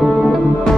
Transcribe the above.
Música